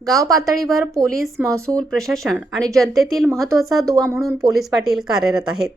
गाव पातळीवर पोलीस महसूल प्रशासन आणि जनतेतील महत्त्वाचा दुवा म्हणून पोलीस पाटील कार्यरत आहेत.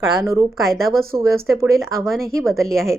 काळानुरूप कायदा व सुव्यवस्थेपुढील आव्हानेही बदलली आहेत.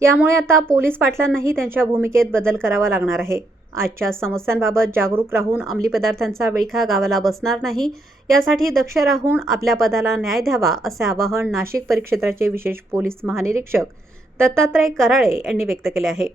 यामुळे आता पोलीस पाटलांनाही त्यांच्या भूमिकेत बदल करावा लागणार आहे. आजच्या समस्यांबाबत जागरूक राहून अंमली पदार्थांचा विळखा गावाला बसणार नाही यासाठी दक्ष राहून आपल्या पदाला न्याय द्यावा असे आवाहन नाशिक परिक्षेत्राचे विशेष पोलीस महानिरीक्षक दत्तात्रय कराळे यांनी व्यक्त केले आहे.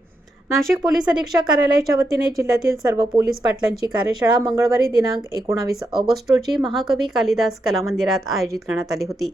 नाशिक पोलीस अधीक्षक कार्यालयाच्या वतीने जिल्ह्यातील सर्व पोलीस पाटलांची कार्यशाळा मंगळवारी दिनांक एकोणावीस ऑगस्ट रोजी महाकवी कालिदास कलामंदिरात आयोजित करण्यात आली होती.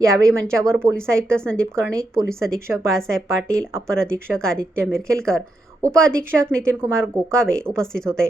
यावेळी मंचावर पोलीस आयुक्त संदीप कर्णिक पोलीस अधीक्षक बाळासाहेब पाटील अपर अधीक्षक आदित्य मिरखेलकर उपअधीक्षक नितीन कुमार गोकावे उपस्थित होते.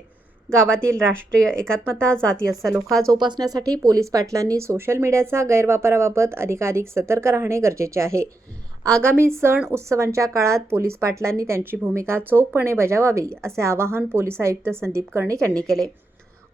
गावातील राष्ट्रीय एकात्मता जातीय सलोखा जोपासण्यासाठी पोलीस पाटलांनी सोशल मीडियाचा गैरवापराबाबत अधिकाधिक सतर्क राहणे गरजेचे आहे. आगामी सण उत्सवांच्या काळात पोलीस पाटलांनी त्यांची भूमिका चोखपणे बजावावी असे आवाहन पोलीस आयुक्त संदीप कर्णिक यांनी केले.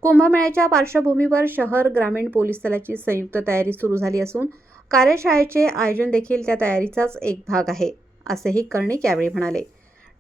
कुंभमेळ्याच्या पार्श्वभूमीवर शहर ग्रामीण पोलीस दलाची संयुक्त तयारी सुरू झाली असून कार्यशाळेचे आयोजन देखील त्या तयारीचाच एक भाग आहे असेही कर्णिक यावेळी म्हणाले.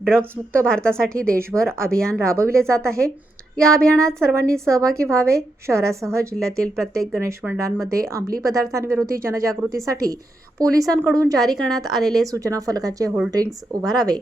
ड्रग्जमुक्त भारतासाठी देशभर अभियान राबविले जात आहे. या अभियानात सर्वांनी सहभागी व्हावे. शहरासह जिल्ह्यातील प्रत्येक गणेश मंडळांमध्ये अंमली पदार्थांविरोधी जनजागृतीसाठी पोलिसांकडून जारी करण्यात आलेले सूचना फलकाचे होल्डिंग्स उभारावे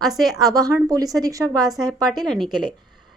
असे आवाहन पोलीस अधीक्षक बाळासाहेब पाटील यांनी केले.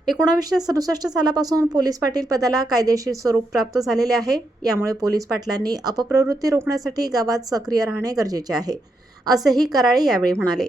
एकोणावीसशे सदुसष्ट सालापासून पोलीस पाटील पदाला कायदेशीर स्वरूप प्राप्त झालेले आहे. यामुळे पोलीस पाटलांनी अपप्रवृत्ती रोखण्यासाठी गावात सक्रिय राहणे गरजेचे आहे असेही कराळे यावेळी म्हणाले.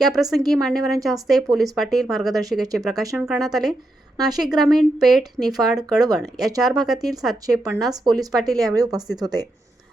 याप्रसंगी मान्यवरांच्या हस्ते पोलीस पाटील मार्गदर्शिकेचे प्रकाशन करण्यात आले. नाशिक ग्रामीण पेठ निफाड कळवण या चार भागातील सातशे पन्नास पोलीस पाटील यावेळी उपस्थित होते.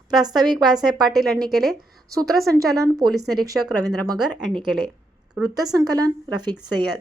प्रास्ताविक बाळासाहेब पाटील यांनी केले. सूत्रसंचालन पोलीस निरीक्षक रवींद्र मगर यांनी केले. वृत्तसंकलन रफिक सय्यद.